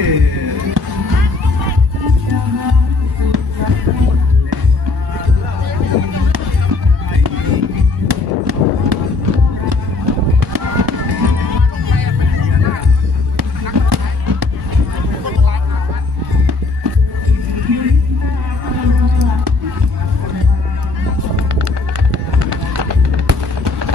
Yeah.